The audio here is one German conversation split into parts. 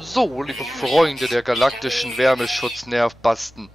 So, liebe Freunde der galaktischen Wärmeschutznervbasten.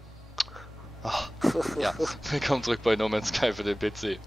Ach, ja, willkommen zurück bei No Man's Sky für den PC.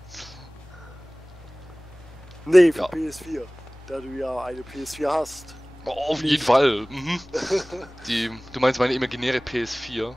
Nee, für Ja. PS4. Da du ja eine PS4 hast. Oh, auf jeden Fall. Mhm. Die, du meinst meine imaginäre PS4?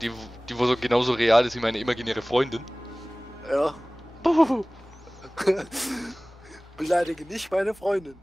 Die, die wo so genauso real ist wie meine imaginäre Freundin? Ja. Beleidige nicht meine Freundin.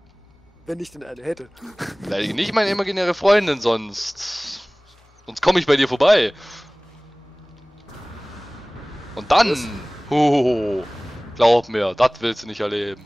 Wenn ich denn eine hätte. Leider nicht meine imaginäre Freundin, sonst. Sonst komme ich bei dir vorbei. Und dann. Hohoho. Glaub mir, das willst du nicht erleben.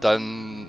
Dann.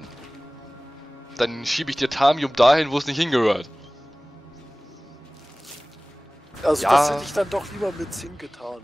Dann schiebe ich dir Tamium dahin, wo es nicht hingehört. Also Ja. das hätte ich dann doch lieber mit Zink getan.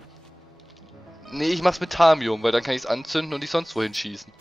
Nee, ich mach's mit Tamium, weil dann kann ich es anzünden und dich sonst wohin schießen.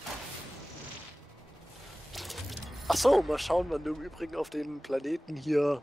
Ach so, mal schauen, wann du im Übrigen auf den Planeten hier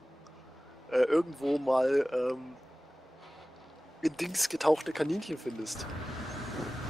äh, irgendwo mal ähm, in Dings getauchte Kaninchen findest.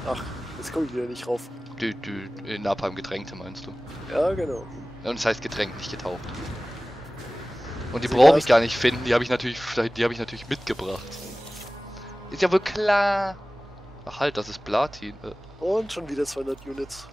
Ach, jetzt komme ich wieder nicht rauf. Du, du, in Napalm Getränkte meinst du? Ja, genau. Und das heißt Getränk, nicht getaucht. Und die Also brauche ich gar nicht finden, die habe ich natürlich, die habe ich natürlich mitgebracht. Ist ja wohl klar. Ach halt, das ist Platin. Äh, Und schon wieder 200 Units.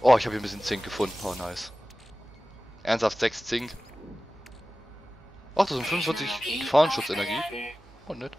Oh, ich habe hier ein bisschen Zink gefunden. Oh, nice. Ernsthaft 6 Zink. Ach, das sind 45 Gefahrenschutzenergie. Oh, nett.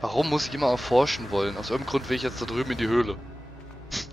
Warum muss ich immer erforschen wollen? Aus irgendeinem Grund will ich jetzt da drüben in die Höhle.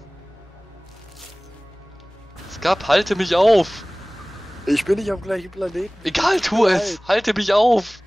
Es gab, halte mich auf! Ich bin nicht am gleichen Planeten. Egal, tu es! Halte mich auf!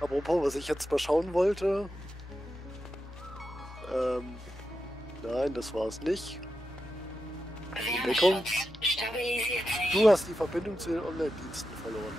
Apropos, was ich jetzt mal schauen wollte. Ähm. Nein, das war es nicht. Deckung. Stabilisiert sich. Du hast die Verbindung zu den Online-Diensten verloren.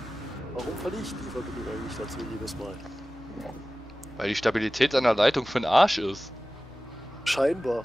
Warum verliere ich die Verbindung eigentlich dazu jedes Mal? Weil die Stabilität einer Leitung für den Arsch ist. Scheinbar.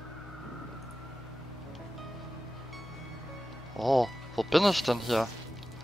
Oh, wo bin ich denn hier?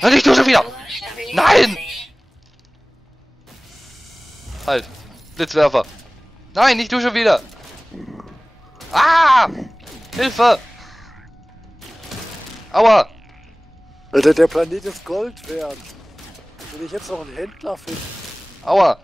Halt dich du schon wieder! Nein! Halt! Blitzwerfer! Nein, nicht du schon wieder! Ah! Hilfe! Aua! Alter, der Planet ist Gold wert. Wenn ich jetzt noch einen Händler finde, Aua!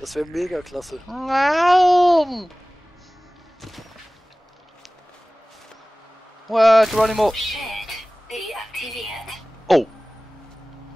das wäre mega klasse. Nein! What, Geronimo? Schild deaktiviert. Oh!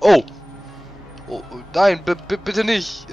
Oh! Oh, oh, nein, b -b bitte nicht!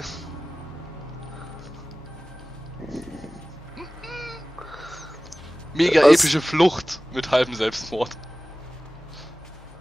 Mega Was? epische Flucht mit halbem Selbstmord.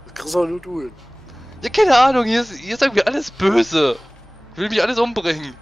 Das kriegst du auch nur du hin. Ja, keine Ahnung, hier ist, hier ist irgendwie alles böse. Will mich alles umbringen.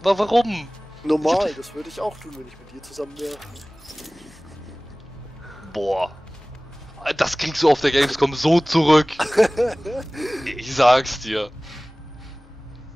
Aber warum? Normal, das würde ich auch tun, wenn ich mit dir zusammen wäre. Boah. Das kriegst du auf der Gamescom so zurück. Ich sag's dir.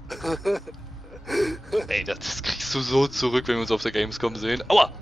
Ey, das, kriegst du so zurück, wenn wir uns auf der Gamescom sehen. Aua!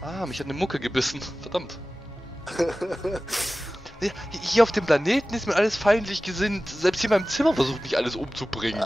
Ah, mich hat eine Mucke gebissen. Verdammt. Hier auf dem Planeten ist mir alles feindlich gesinnt. Selbst hier in meinem Zimmer versucht mich alles umzubringen.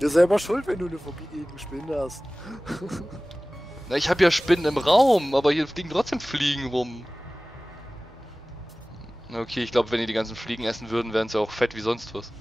Dir selber schuld, wenn du eine Phobie gegen Spinnen hast. Na, ich habe ja Spinnen im Raum, aber hier fliegen trotzdem Fliegen rum. Na, Okay, ich glaube, wenn die die ganzen Fliegen essen würden, wären sie auch fett wie sonst was.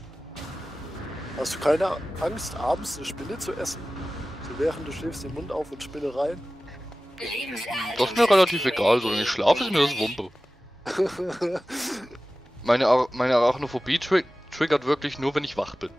Hast du keine Angst, abends eine Spinne zu essen? So während du schläfst den Mund auf und Spinne rein? Das ist mir relativ egal, solange ich schlafe, ist mir das Wumpe. Meine, Ar meine Arachnophobie tri triggert wirklich nur, wenn ich wach bin.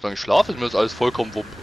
Solange ich schlafe, ist mir das alles vollkommen Wumpe.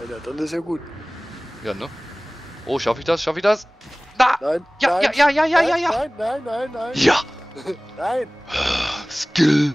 Alter, dann ist ja gut. Ja, ne? Oh, schaffe ich das? Schaffe ich das? Na! Nein, Ja, nein, ja, ja, ja, ja, nein, ja, ja. Nein, nein, nein, nein. Ja! Nein. Skill!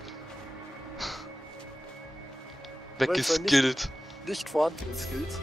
zwar nicht- Weggeskillt. Nicht vorhandene Skills.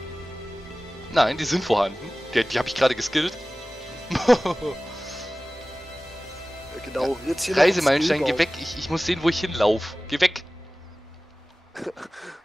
Nein, die sind vorhanden. Die, die habe ich gerade geskillt. Genau, jetzt hier Reisemeilenstein, geh weg. Ich, ich muss sehen, wo ich hinlauf. Geh weg.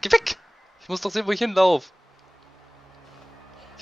geh weg. Ich muss doch sehen, wo ich hinlauf.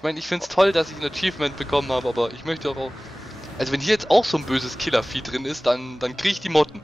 Ich meine, ich find's toll, dass ich ein Achievement bekommen habe, aber ich möchte auch... Also wenn hier jetzt auch so ein böses Killervieh drin ist, dann, dann krieg ich die Motten.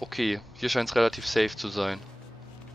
Okay, hier scheint es relativ safe zu sein.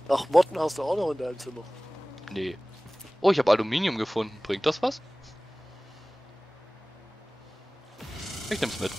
Ach, Motten hast du auch noch in deinem Zimmer. Nee. Oh, ich habe Aluminium gefunden. Bringt das was? Ich nehm's mit.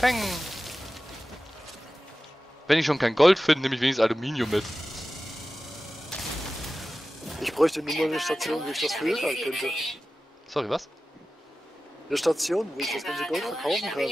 Peng! Wenn ich schon kein Gold finde, nehme ich wenigstens Aluminium mit. Ich bräuchte nur mal eine Station, wo ich das filtern könnte. Sorry, was? Eine Station, wo ich das ganze Gold verkaufen kann.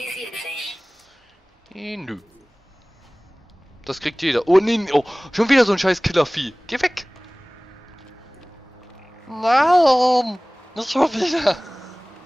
Nö. Das kriegt jeder. Oh, nee, oh, schon wieder so ein scheiß Killervieh. Geh weg! Nein! Nicht schon wieder!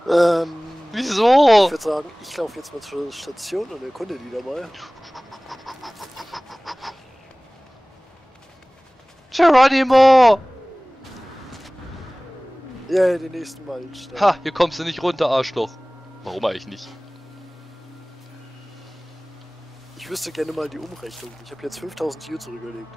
Ähm, ich Wieso? würde sagen, ich laufe jetzt mal zur Station und erkunde die da mal. Geronimo! Ja, den nächsten Meilenstein. Ha, hier kommst du nicht runter, Arschloch. Warum eigentlich nicht? Ich wüsste gerne mal die Umrechnung. Ich habe jetzt 5000 hier zurückgelegt.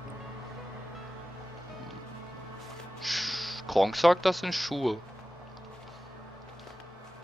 Sch- Kronk sagt, das sind Schuhe.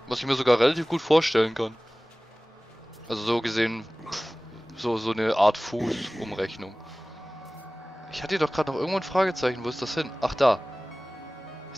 Was ich mir sogar relativ gut vorstellen kann. Also so gesehen, pff, so, so eine Art Fußumrechnung. Ich hatte hier doch gerade noch irgendwo ein Fragezeichen. Wo ist das hin? Ach, da.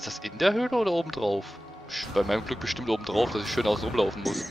Ist das in der Höhle oder oben drauf? Sch- Bei meinem Glück bestimmt oben drauf, dass ich schön außen rumlaufen muss.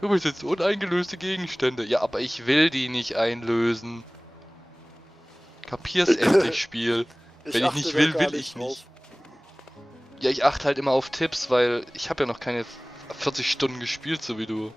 Du besitzt uneingelöste Gegenstände. Ja, aber ich will die nicht einlösen. Kapier's endlich, Spiel. Wenn ich nicht will, will ich drauf. nicht. Ja, ich achte halt immer auf Tipps, weil ich habe ja noch keine 40 Stunden gespielt, so wie du.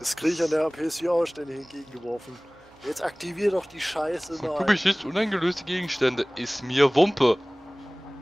Das kriege ich an der APSU auch ständig entgegengeworfen. Jetzt aktivier doch die Scheiße Du mal. besitzt uneingelöste Gegenstände. Ist mir Wumpe.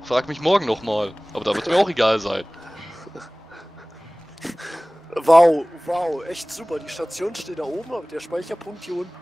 Frag mich morgen nochmal. Aber da wird mir auch egal sein. Wow, wow, echt super. Die Station steht da oben, aber der Speicherpunkt hier unten.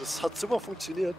Das hat super funktioniert.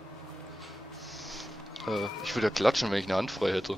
Äh, ich würde ja klatschen, wenn ich eine Hand frei hätte.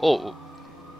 Oh, oh.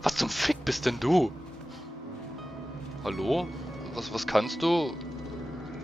Was zum Fick bist denn du? Hallo? Was, was kannst du?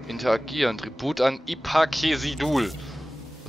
Interagieren. Tribut an Ipakesidul. Äh,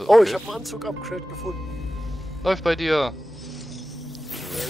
Oh, okay. ich habe einen Anzug-Upgrade gefunden. Läuft bei dir.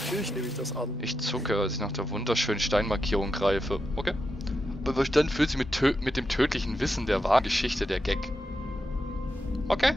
Natürlich nehme ich das an. Ich zucke, als ich nach der wunderschönen Steinmarkierung greife. Okay. Bestand fühlt sich mit, mit dem tödlichen Wissen der wahren Geschichte der Gag. Okay.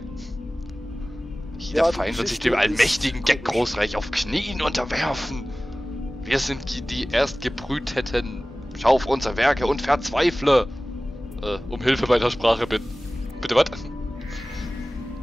Jeder Ja, Feind wird sich dem allmächtigen ist Gag-Großreich auf Knien unterwerfen. Wir sind die, die erst gebrüteten. Schau auf unsere Werke und verzweifle. Äh, um Hilfe bei der Sprache bitten. Bitte was?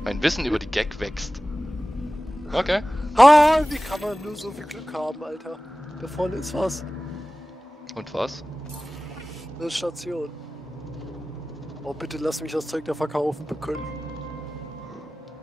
Mein Wissen über die Gag wächst. Okay. Ah, wie kann man nur so viel Glück haben, Alter? Da vorne ist was. Und was? Eine Station. Oh, bitte lass mich das Zeug da verkaufen können.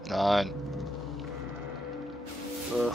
Nein. Äh,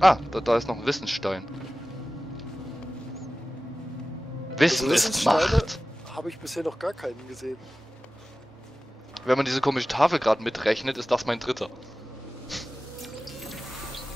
Ah, da, da ist noch ein Wissensstein. Wissen Also ist Macht. habe ich bisher noch gar keinen gesehen. Wenn man diese komische Tafel gerade mitrechnet, ist das mein dritter.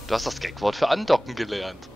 Du hast das Gagwort für andocken gelernt.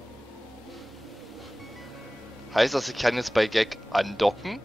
Heißt das, ich kann jetzt bei Gag andocken?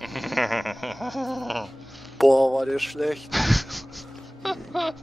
Boah, war der schlecht.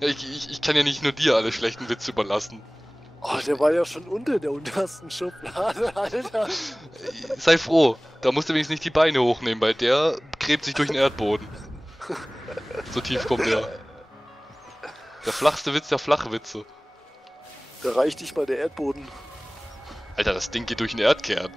ich, ich, ich kann ja nicht nur dir alle schlechten Witze überlassen. Oh, der war ja schon unter der untersten Schublade, Alter. Sei froh, da musst du wenigstens nicht die Beine hochnehmen, weil der gräbt sich durch den Erdboden. So tief kommt der. Der flachste Witz der flache Witze. Da reicht nicht mal der Erdboden. Alter, das Ding geht durch den Erdkern.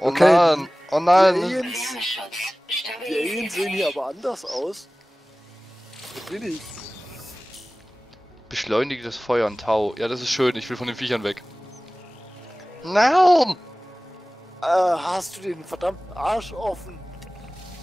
Oh Okay. nein, oh Die nein. Aliens, Wärmeschutz. die Aliens sehen hier aber anders aus. Wo bin ich? Beschleunigendes Feuer und Tau. Ja, das ist schön, ich will von den Viechern weg. Nein! Äh, hast du den verdammten Arsch offen?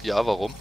Ja, warum?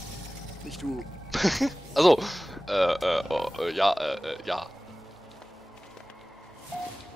Nicht du. Also, äh, äh, oh, äh, ja, äh, äh, ja.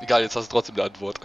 Egal, jetzt hast du trotzdem eine Antwort.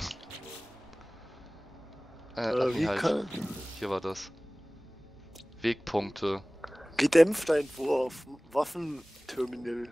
Äh, Äh, wie halt. kann... Hier war das. Wegpunkte. Gedämpfter Entwurf. Waffenterminal.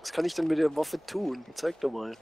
Was kann ich denn mit der Waffe tun? Zeig doch mal.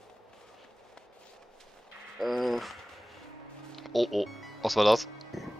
Äh, Oh, oh. Was war das?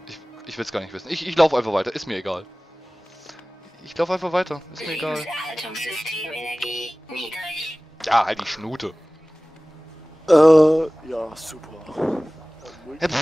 Ich, ich will es gar nicht wissen. Ich, ich laufe einfach weiter, ist mir egal. Ich laufe einfach weiter, ist mir egal. Ja, halt die Schnute. Äh, ja, super. Äh, Multi-.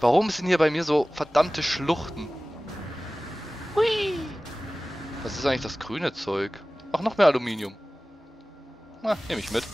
Warum sind hier bei mir so verdammte Schluchten? Was ist eigentlich das grüne Zeug? Ach, noch mehr Aluminium. Na, nehme ich mit.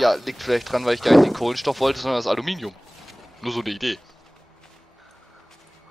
Ja, liegt vielleicht dran, weil ich gar nicht den Kohlenstoff wollte, sondern das Aluminium. Nur so eine Idee.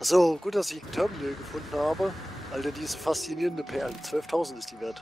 So, gut, dass ich ein Terminal gefunden habe. Alter, diese faszinierende Perle. 12.000 ist die wert.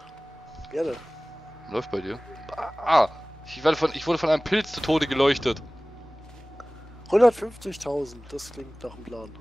Gerne. Läuft bei dir. Ah, ich, werde von, ich wurde von einem Pilz zu Tode geleuchtet. 150.000, das klingt nach einem Plan.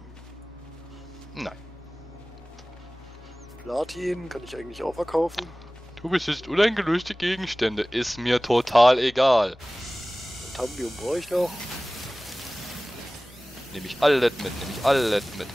Nein. Platin kann ich eigentlich auch verkaufen. Du besitzt uneingelöste Gegenstände. Ist mir total egal. Tambium brauche ich noch. Nehme ich alles mit, nehme ich alles mit.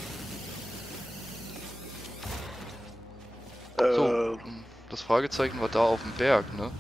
Äh, So, hm, das Fragezeichen war da auf dem Berg, ne?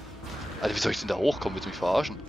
Alter, wie soll ich denn da hochkommen? Willst du mich verarschen?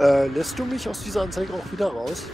äh, lässt du mich aus dieser Anzeige auch wieder raus?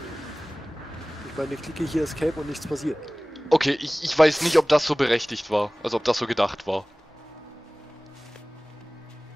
Meine, ich klicke hier Escape und nichts passiert. Okay, ich, ich weiß nicht, ob das so berechtigt war. Also ob das so gedacht war.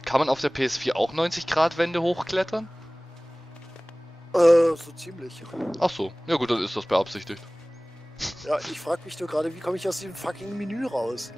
Kann man auf der PS4 auch 90 Grad Wände hochklettern? Äh, so ziemlich. Ach so, ja gut, dann ist das beabsichtigt. Ja, ich frage mich nur gerade, wie komme ich aus diesem fucking Menü raus?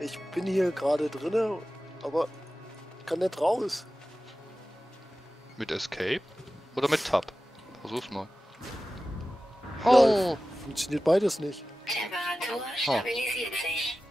Ich bin hier gerade drinne, aber kann nicht raus. Mit Escape? Oder mit Tab? Versuch's mal. Ja, Oh! funktioniert beides nicht. Temperatur stabilisiert sich.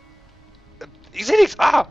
Ich sehe nichts! Ah!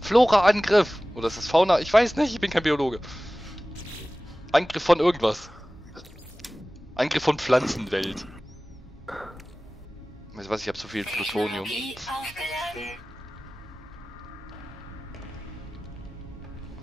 Flora-Angriff! Oder ist das Fauna? Ich weiß nicht, ich bin kein Biologe. Angriff von irgendwas. Angriff von Pflanzenwelt. Weißt du was, ich habe zu viel Plutonium.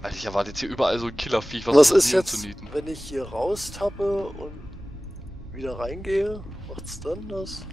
Alter, ich erwarte jetzt hier überall so ein Killerviech, was Was ist jetzt, zu nieten. wenn ich hier raustappe und wieder reingehe? Macht's dann das?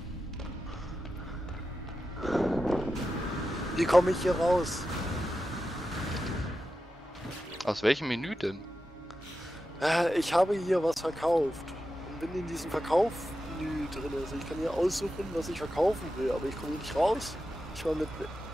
Wie komme ich hier raus? Aus welchem Menü denn? Äh, Ich habe hier was verkauft und bin in diesem Verkaufmenü drin. Also ich kann hier aussuchen, was ich verkaufen will, aber ich komme nicht raus. Ich war mit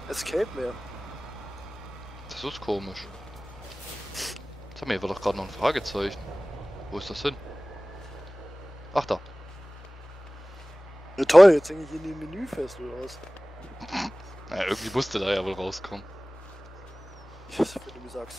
Escape mehr. Das ist komisch. Sag mir, hier war doch gerade noch ein Fragezeichen. Wo ist das hin? Ach da. Ja toll, jetzt hänge ich in dem Menü fest oder was? Naja, irgendwie musste da ja wohl rauskommen. Ja, wenn du mir sagst.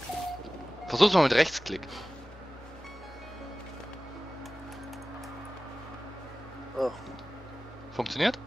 Versuch's mal mit Rechtsklick. Ah, Funktioniert?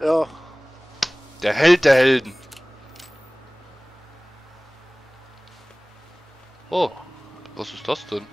ja, Der Held der Helden. Oh, was ist das denn?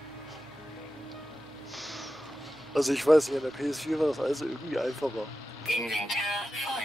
Also ich weiß nicht, an der PS4 war das also irgendwie einfacher. Inventar voll.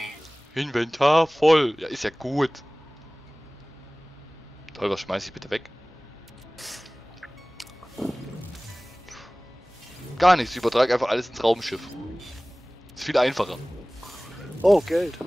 Inventar voll. Ja, ist ja gut. Toll, was schmeiß ich bitte weg? Gar nichts, ich übertrage einfach alles ins Raumschiff. Ist viel einfacher. Oh, Geld.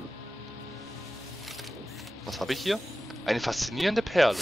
Was habe ich hier? Eine faszinierende Perle.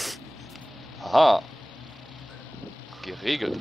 Aha. Geregelt.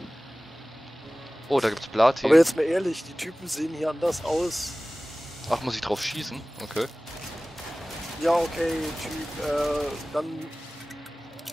Oh, da gibt's Platin. Aber jetzt mal ehrlich, die Typen sehen hier anders aus. Ach, muss ich drauf schießen? Okay. Ja, okay, Typ, äh, dann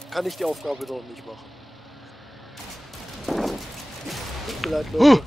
kann ich die Aufgabe doch nicht machen. Tut mir leid, Leute. Huh.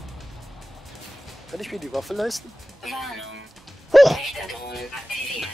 Kann ich mir die Waffe leisten? Huch!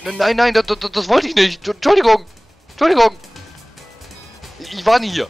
Nein, nein, nein, das, das, wollte ich nicht. Entschuldigung. Entschuldigung. Ich war nie hier.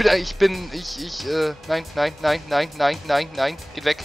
Ich- bin, ich bin, ich, ich, äh, nein, nein, nein, nein, nein, nein, nein, geht weg.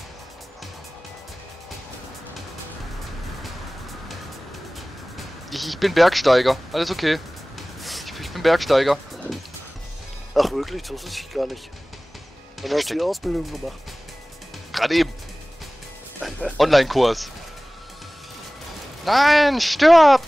Ich, ich bin Bergsteiger. Alles okay. Ich, ich bin Bergsteiger. Ach wirklich, das wusste ich gar nicht. Dann hast du die Ausbildung gemacht. Gerade eben. Online-Kurs. Nein, stirb!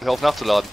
Hör auf nachzuladen.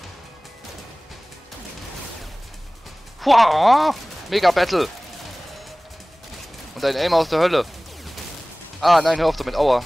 Hua! Mega Battle. Und ein Aim aus der Hölle. Ah, nein, hör auf damit. Aua.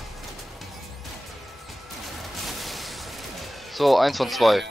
So, eins von zwei.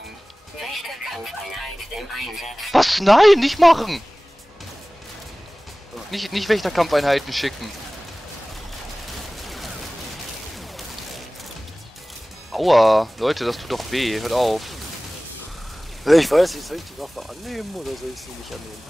Was? Nein, nicht machen! Nicht, nicht Wächterkampfeinheiten schicken. Aua, Leute, das tut doch weh. Hört auf. Ich weiß nicht, soll ich die Waffe annehmen oder soll ich sie nicht annehmen?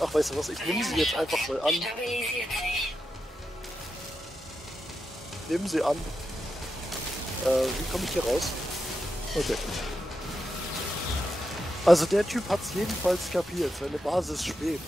Ach, weißt du was, ich nehme sie jetzt einfach mal an. Nehmen sie an. Äh, wie komme ich hier raus? Okay. Also der Typ hat es jedenfalls kapiert, seine Basis schwebt.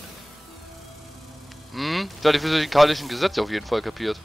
Hm, der hat die physikalischen Gesetze auf jeden Fall kapiert.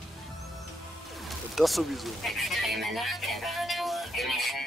Und das sowieso.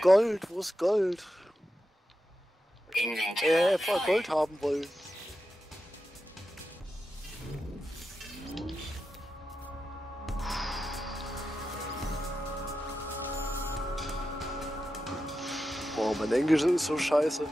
Gold, wo ist Gold? Äh, voll. Gold haben wollen. Boah, mein Englisch ist so scheiße.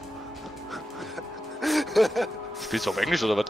Spielst du auf Englisch oder was?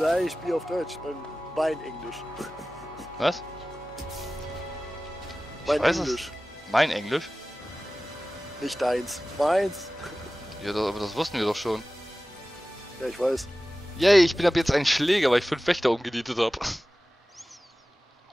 Nein, ich spiele auf Deutsch. Mein, mein Englisch. Was? Mein weiß es. Englisch. Mein Englisch? Nicht deins. Meins. Ja, das, aber das wussten wir doch schon. Ja, ich weiß. Yay, ich bin ab jetzt ein Schläger, weil ich fünf Wächter umgenietet habe.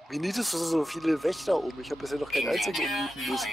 Wie nietest du so viele Wächter um? Ich habe bisher noch keinen einzigen umnieten müssen.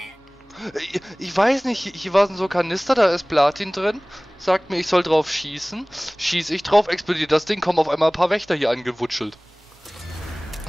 Ich, ich weiß nicht, hier- waren so Kanister, da ist Platin drin. Sagt mir, ich soll drauf schießen. Schieß ich drauf, explodiert das Ding, kommen auf einmal ein paar Wächter hier angewutschelt.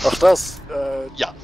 Ach das, äh, Ja.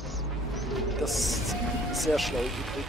das ist sehr schlau übrig.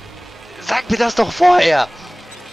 Sag mir das doch vorher!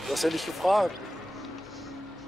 Du hast ja nicht gefragt.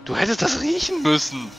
Du hättest das riechen müssen.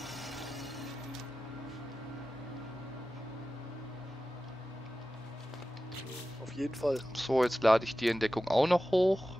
Jeden Fall. So, jetzt lade ich die Entdeckung auch noch hoch.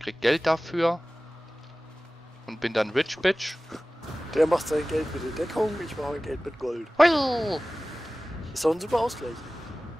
Krieg Geld dafür. Und bin dann Rich Bitch. Der macht sein Geld mit Entdeckung, ich mache mein Geld mit Gold. Hui. Ist doch ein super Ausgleich.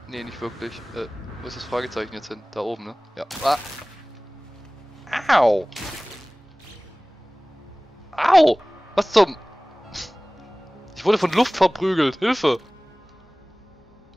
Nee, nicht wirklich. Äh, wo ist das Fragezeichen jetzt hin? Da oben, ne? Ja. Ah. Au! Au! Was zum... Ich wurde von Luft verprügelt. Hilfe!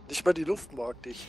Nicht mal die Luft mag dich.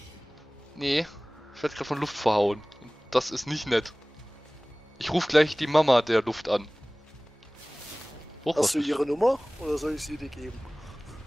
Nee, ich werde gerade von Luft verhauen. Und das ist nicht nett. Ich rufe gleich die Mama der Luft an. Hoch, Hast du ihre Nummer oder soll ich sie dir geben?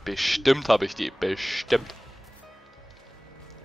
Bestimmt habe ich die. Bestimmt.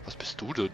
Was bist du denn?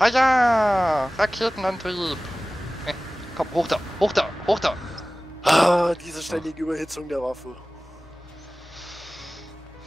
Haja! Raketenantrieb! Eh, komm, hoch da, hoch da, hoch da! Ah, diese ständige Überhitzung der Waffe.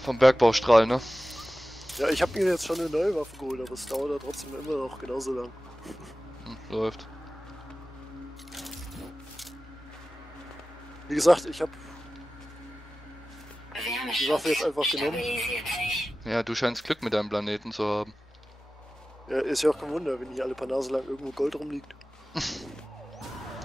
Vom Bergbaustrahl, ne? Ja, ich habe mir jetzt schon eine neue Waffe geholt, aber es dauert ja trotzdem immer noch genauso lang. Hm, läuft. Wie gesagt, ich habe Die Waffe jetzt einfach genommen. Ja, du scheinst Glück mit deinem Planeten zu haben. Ja, ist ja auch kein Wunder, wenn hier alle paar Nase lang irgendwo Gold rumliegt.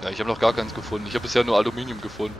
Ja, ich habe noch gar keins gefunden. Ich habe bisher nur Aluminium gefunden.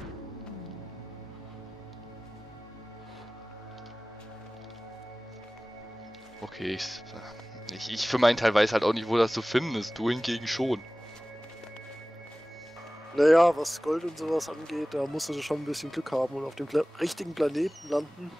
Okay, ich, ich, ich für meinen Teil weiß halt auch nicht, wo das zu finden ist. Du hingegen schon. Naja, was Gold und sowas angeht, da musst du schon ein bisschen Glück haben und auf dem Pla richtigen Planeten landen.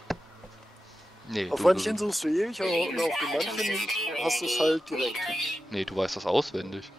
Nee, Auf du, manchen suchst du ewig, aber auf den manchen hast du es halt direkt. nee, du weißt das auswendig.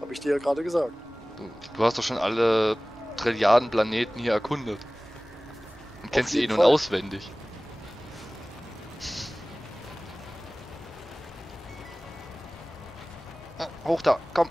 Habe ich dir ja gerade gesagt. Du, du hast doch schon alle Trilliarden Planeten hier erkundet. Und kennst sie eh nun auswendig. Ah, Hoch da, komm.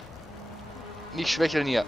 Nicht schwächeln hier.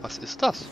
Was ist das?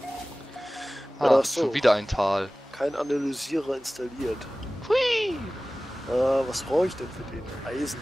Ah, Ach so. schon wieder ein Tal. Kein Analysierer installiert. Hui! Äh, was brauche ich denn für den? Eisen.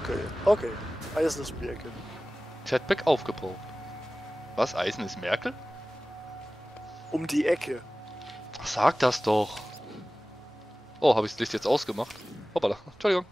Okay, okay. Eisen ist Merkel. Chatback aufgebraucht. Was? Eisen ist Merkel? Um die Ecke. Sag das doch. Oh, habe ich das Licht jetzt ausgemacht? Hoppala, Entschuldigung.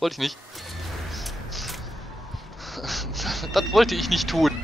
Wollte ich nicht. das wollte ich nicht tun.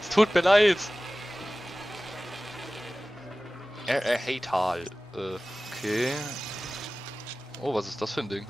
Es tut mir leid. Er, er hey Tal. Äh, okay. Oh, was ist das für ein Ding? Äh,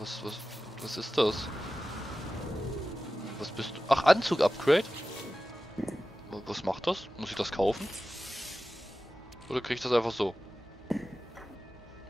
Was, was, was ist das? Was bist du? Ach, Anzug-Upgrade? Was macht das? Muss ich das kaufen? Oder kriege ich das einfach so?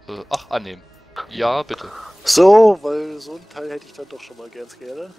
Äh, ach, annehmen. Ja, bitte. So, weil so ein Teil hätte ich dann doch schon mal ganz gerne.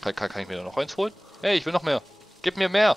Kann, kann, kann ich mir da noch eins holen? Hey, ich will noch mehr. Gib mir mehr.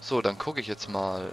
So, dann gucke ich jetzt mal.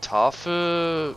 Tafel.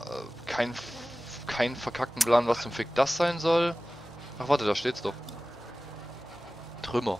Äh, kein, kein verkackten Plan, was zum Fick das sein soll. Ach, warte, da steht's doch. Trümmer.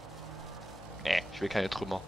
Nee, ich will keine Trümmer.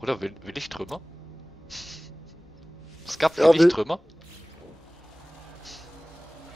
Oder will, will ich Trümmer? Es gab Ja, will ich Trümmer?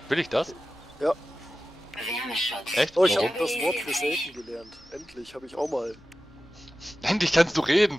Will ich das? Wärmeschutz. Echt? Oh, ich habe das Wort für selten gelernt. Endlich, habe ich auch mal. Endlich kannst du reden!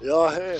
Ja, hey.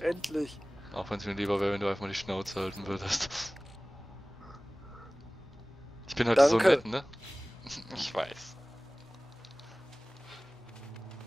Endlich. Auch wenn es mir lieber wäre, wenn du einfach mal die Schnauze halten würdest. Ich bin heute so Danke. nett, ne? Ich weiß.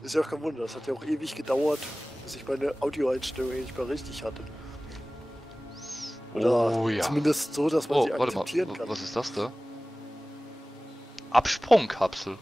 Ist ja auch kein Wunder. Das hat ja auch ewig gedauert, bis ich meine Audioeinstellung nicht mehr richtig hatte. Oder Oh ja. zumindest so, dass man Oh, sie warte mal. akzeptieren w- kann. Was ist das da? Absprungkapsel.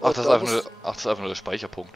Ach, das ist da einfach nur, ach, das ist einfach nur der Speicherpunkt.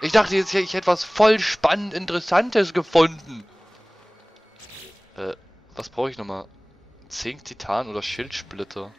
Ich dachte jetzt, ich hätte was voll spannend Interessantes gefunden. Äh, was brauche ich nochmal? Zink, Titan oder Schildsplitter?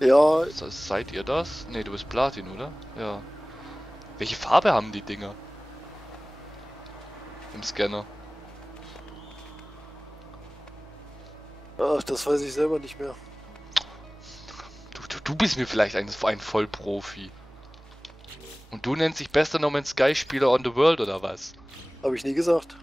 Ja, Se- Seid ihr das? Ne, du bist Platin, oder? Ja. Welche Farbe haben die Dinger? Im Scanner. ach, das weiß ich selber nicht mehr. Du, du, du bist mir vielleicht ein, ein Vollprofi. Und du nennst dich bester No Man's Sky Spieler on the World oder was? Habe ich nie gesagt.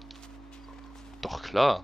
Doch klar.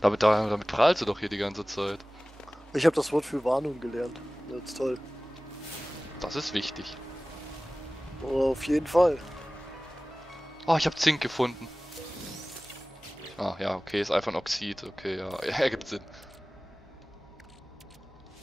Damit, da- damit prahlst du doch hier die ganze Zeit. Ich habe das Wort für Warnung gelernt. Das ist toll. Das ist wichtig. Oh, auf jeden Fall. Oh, ich habe Zink gefunden. Ah, ja, okay, ist einfach ein Oxid. Okay, ja, ja ergibt Sinn.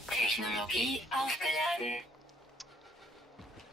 Technologie aufgeladen.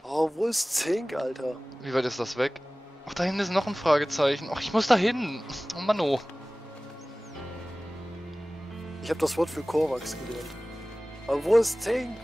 Oh, wo ist Zink, Alter? Wie weit ist das weg? Ach, da hinten ist noch ein Fragezeichen. Ach, ich muss da hin. Oh Mann, oh. Ich habe das Wort für Korvax gelernt. Aber wo ist Zink?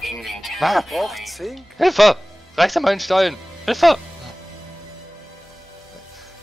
Inventar. Ah, Braucht Zink? Hilfe! Reiß dir mal den Stein! Hilfe!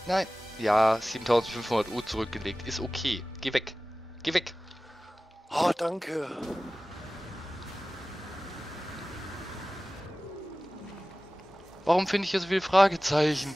Nein. Ja, 7500 U zurückgelegt. Ist okay. Geh weg. Geh weg. Oh, danke. Warum finde ich hier so viele Fragezeichen?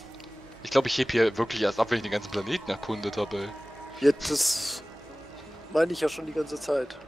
Ich glaube, ich heb hier wirklich erst ab, wenn ich den ganzen Planeten erkundet habe. ey. Jetzt das meine ich ja schon die ganze Zeit.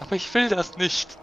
Aber ich will das nicht.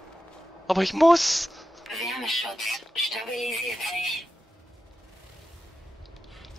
Aber ich muss. Wärmeschutz stabilisiert sich.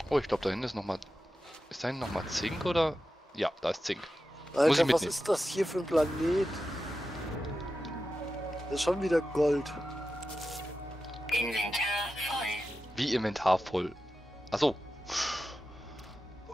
Oh, ich glaube, da hinten ist nochmal... Ist da hinten nochmal Zink oder... Ja, da ist Zink. Muss ich Alter, was ist das hier für ein Planet? Das ist schon wieder Gold. Inventar voll. Wie Inventar voll. Achso.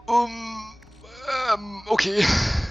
Um, ähm, okay.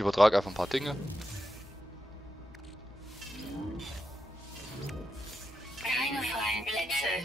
Ich übertrage einfach ein paar Dinge.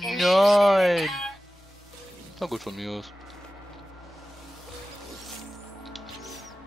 Nein. Na gut, von mir aus.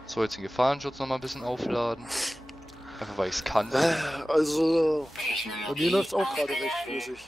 So, jetzt den Gefahrenschutz nochmal ein bisschen aufladen. Einfach weil ich es kann. Äh, Also, bei mir läuft es auch gerade recht.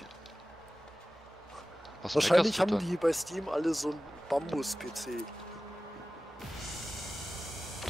Was Wahrscheinlich haben die bei Steam alle so einen Bambus-PC.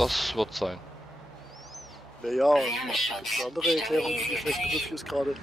Das wird sein. Naja, gibt's eine andere Erklärung für die schlechten. Reviews gerade.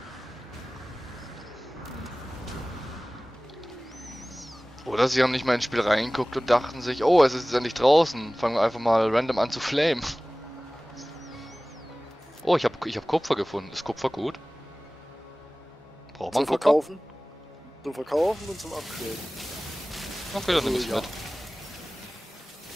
Oder sie haben nicht mal ins Spiel reingeguckt und dachten sich, oh, es ist jetzt endlich draußen. Fangen wir einfach mal random an zu flamen. Oh, ich habe ich hab Kupfer gefunden. Ist Kupfer gut? Braucht man Zum Kupfer? Verkaufen. Zum Verkaufen und zum Upgraden. Okay, dann nehme ich Ja. mit.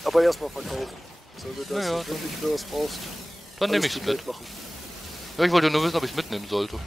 Aber erstmal verkaufen. So, wenn du das Ja, ja, nicht wirklich für was brauchst. Dann nehme ich zu mit. Machen. Ja, ich wollte nur wissen, ob ich es mitnehmen sollte.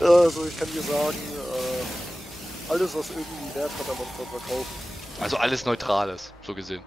Also, ich kann dir sagen, äh, alles, was irgendwie Wert hat, am Anfang verkaufen. Also alles Neutrales, so gesehen.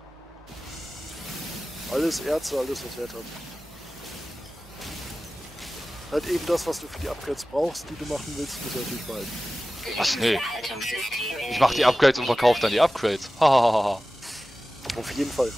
Alles Erze, alles, was Wert hat. Halt eben das, was du für die Upgrades brauchst, die du machen willst, musst du natürlich behalten. Was? Nee. Ich mache die Upgrades und verkaufe dann die Upgrades. Hahaha. Auf jeden Fall.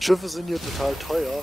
Schiffe sind hier total teuer.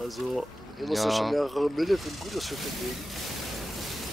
Also, hier musst ja. du schon mehrere Mille für ein gutes Schiff hinlegen.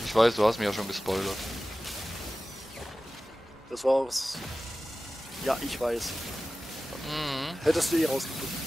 Ich weiß, du hast mir ja schon gespoilert. Das war war's. Ja, ich weiß. Mhm. Hättest du eh rausgefunden.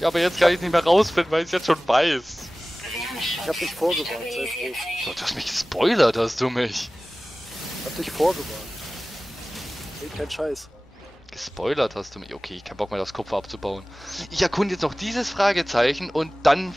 Ja, aber jetzt kann ich nicht mehr rausfinden, weil ich es jetzt schon weiß. Ich hab dich vorgewarnt, sei. Gott, du hast mich gespoilert, hast du mich. Hab dich vorgewarnt. Hey, kein Scheiß. Gespoilert hast du mich. Okay, ich hab Bock mal das Kupfer abzubauen. Ich erkunde jetzt noch dieses Fragezeichen und dann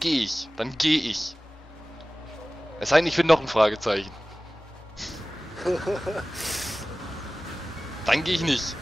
gehe ich. Dann gehe ich. Es sei denn, ich finde noch ein Fragezeichen. dann gehe ich nicht.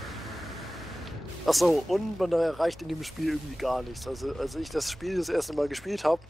Achso, und man erreicht in dem Spiel irgendwie gar nichts. Also, als ich das Spiel das erste Mal gespielt habe,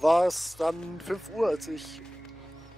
war es dann 5 Uhr, als ich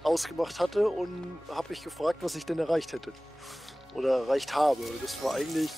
ausgemacht hatte und habe mich gefragt, was ich denn erreicht hätte. Oder erreicht habe. Das war eigentlich,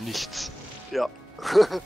Nichts. ja.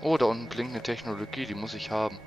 Oh, da unten blinkt eine Technologie, die muss ich haben.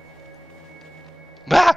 Ah!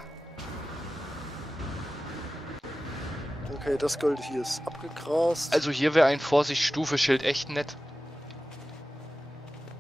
Okay, das Gold hier ist abgegrast. Also hier wäre ein Vorsicht-Stufe-Schild echt nett.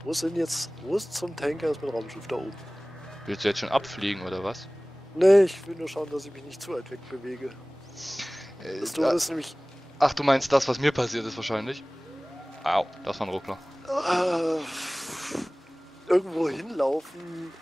Wo sind jetzt, wo ist zum Tanker ist mein Raumschiff da oben? Willst du jetzt schon abfliegen oder was? Nee, ich will nur schauen, dass ich mich nicht zu weit weg bewege. Äh, Das Dumme ist nämlich, ach, du meinst das, was mir passiert ist wahrscheinlich? Au, das war ein Ruckler. äh, irgendwo hinlaufen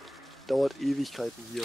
dauert Ewigkeiten hier.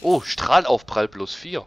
Oh, Strahlaufprall plus 4.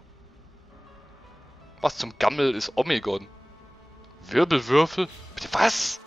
Was zum Gammel ist Omegon? Wirbelwürfel? Bitte was?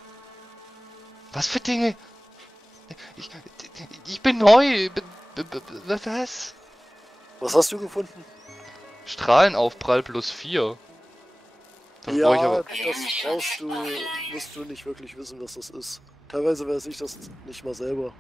Was für Dinge? Ich, ich bin neu. Was? Was hast du gefunden? Strahlenaufprall plus 4. Das ja, aber. das brauchst du, musst du nicht wirklich wissen, was das ist. Teilweise weiß ich das nicht mal selber.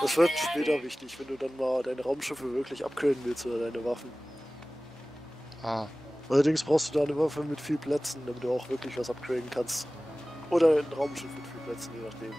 Das wird später wichtig, wenn du dann mal deine Raumschiffe wirklich upgraden willst oder deine Waffen. Ah, Allerdings brauchst du da eine Waffe mit viel Plätzen, damit du auch wirklich was upgraden kannst. Oder ein Raumschiff mit viel Plätzen, je nachdem.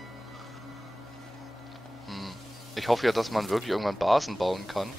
hm. Ich hoffe ja, dass man wirklich irgendwann Basen bauen kann.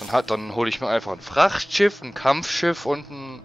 Dann, hat, dann hole ich mir einfach ein Frachtschiff, ein Kampfschiff und ein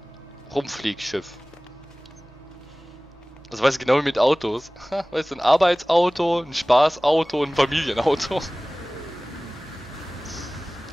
Rumfliegschiff. Das weiß ich genau wie mit Autos. Weißt du, ein Arbeitsauto, ein Spaßauto und ein Familienauto.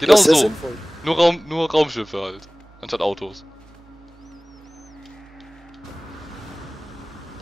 Genau so. sinnvoll. Nur, Raum, nur Raumschiffe halt. Anstatt Autos.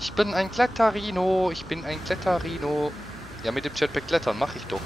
Ich bin ein Kletterino. Ich bin ein Kletterino. Ja, mit dem Jetpack klettern mache ich doch.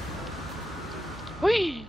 Hui.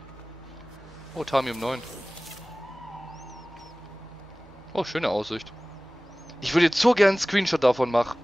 Oh, Tamium 9. Oh, schöne Aussicht. Ich würde jetzt so gern einen Screenshot davon machen.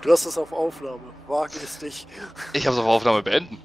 Du hast es auf Aufnahme. Wage es dich. Ich habe es auf Aufnahme beenden.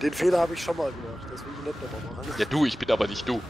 Den Fehler habe ich schon mal gemacht. Das will ich nicht nochmal machen. Ja, du, ich bin aber nicht du.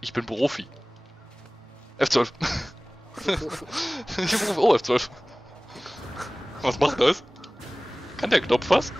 Ich bin Profi. F12. ich rufe oh, F12. Was macht das? Kann der Knopf was?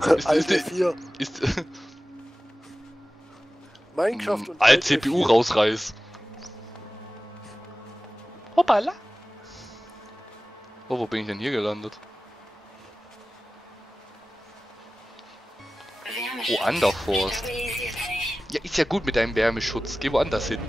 Ist, ist, Alte ist, 4. ist Minecraft und alt CPU F4. rausreiß. Hoppala. Oh, wo bin ich denn hier gelandet? Wärmeschutz Oh, sich. Ja, ist ja gut mit deinem Wärmeschutz. Geh woanders hin.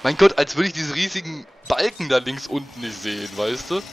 mein Gott, als würde ich diese riesigen Balken da links unten nicht sehen, weißt du? Das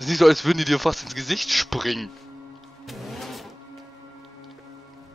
ist nicht so, als würden die dir fast ins Gesicht springen.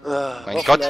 Ah, Mein Gott.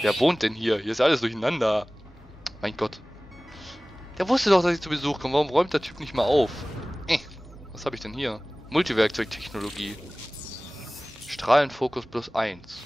Wer wohnt denn hier? Hier ist alles durcheinander. Mein Gott. Der wusste doch, dass ich zu Besuch komme. Warum räumt der Typ nicht mal auf? Was habe ich denn hier? Multiwerkzeugtechnologie. Strahlenfokus plus 1.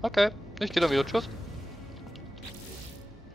Okay, ich gehe dann wieder. Tschüss.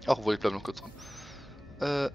Ach, obwohl, ich bleib noch kurz dran. Äh,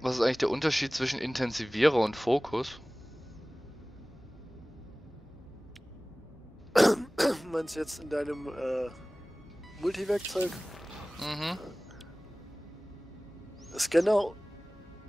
was ist eigentlich der Unterschied zwischen Intensivierer und Fokus? Meinst du jetzt in deinem äh, Multiwerkzeug? Mhm. Scanner,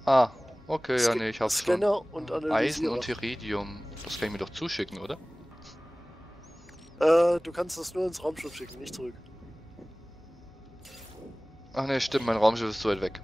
Ah, okay, ja, Sca- nee, ich hab's schon. Scanner und Eisen Analysierer. und Iridium. Das kann ich mir doch zuschicken, oder? Äh, du kannst das nur ins Raumschiff schicken, nicht zurück. Ach ne, stimmt, mein Raumschiff ist zu weit weg.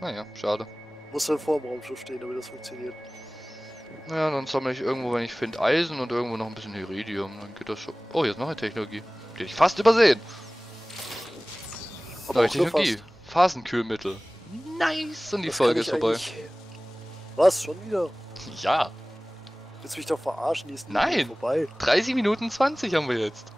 Naja, schade. Muss dann vor dem Raumschiff stehen, damit das funktioniert. Ja, dann sammle ich irgendwo, wenn ich finde, Eisen und irgendwo noch ein bisschen Iridium. Dann geht das schon. Oh, hier ist noch eine Technologie. Die hätte ich fast übersehen. Aber Neue auch nur Technologie. fast. Phasenkühlmittel. Nice. Und die Das Folge ist vorbei. eigentlich- Was? Schon wieder? Ja. Willst du mich doch verarschen? Die ist Nein. vorbei. 30 Minuten 20 haben wir jetzt.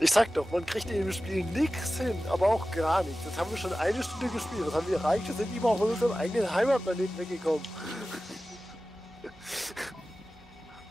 Ich sag doch, man kriegt in dem Spiel nichts hin, aber auch gar nichts. Das haben wir schon eine Stunde gespielt. Was haben wir erreicht? Wir sind immer von unserem eigenen Heimatplaneten weggekommen.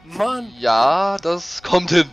Mann! Ja, das kommt hin.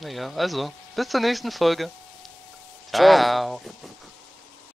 Naja, also, bis zur nächsten Folge. 哇哦